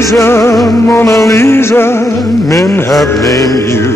Lisa, Mona Lisa, men have named you.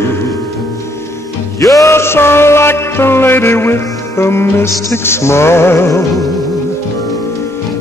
You're so like the lady with the mystic smile.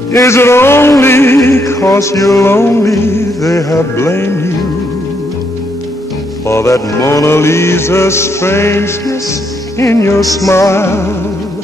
Is it only cause you're lonely they have blamed you for that Mona Lisa strangeness in your smile?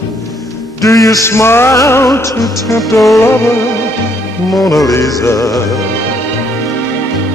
Do you smile to tempt a lover, Mona Lisa?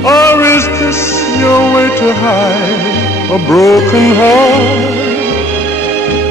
Or is this your way to hide a broken heart?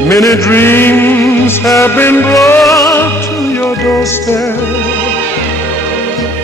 Many dreams have been brought to your doorstep.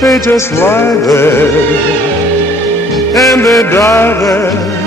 They just lie there and they die there.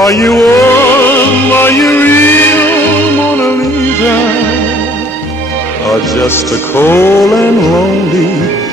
Are you warm? Are you real, Mona Lisa? Or just a cold and lonely,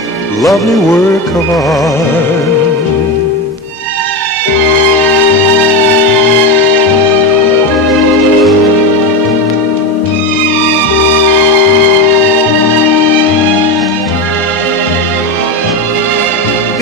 lovely work of art?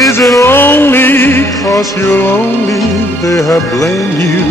Is it only cause you're lonely they have blamed you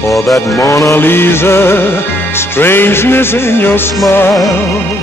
for that Mona Lisa strangeness in your smile?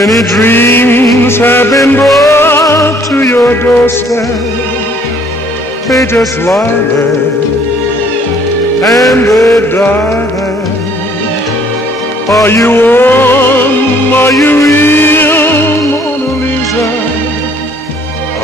Many dreams have been brought to your doorstep. They just lie there and they die there. Are you warm? Are you real, Mona Lisa?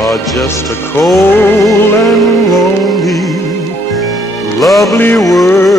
Or just a cold and lonely, lovely word?